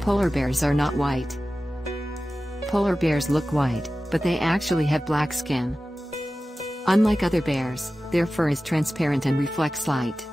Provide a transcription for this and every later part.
Polar bears are not white. Polar bears look white, but they actually have black skin. Unlike other bears, their fur is transparent and reflects light.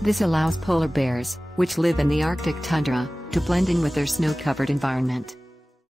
This allows polar bears, which live in the Arctic tundra, to blend in with their snow-covered environment.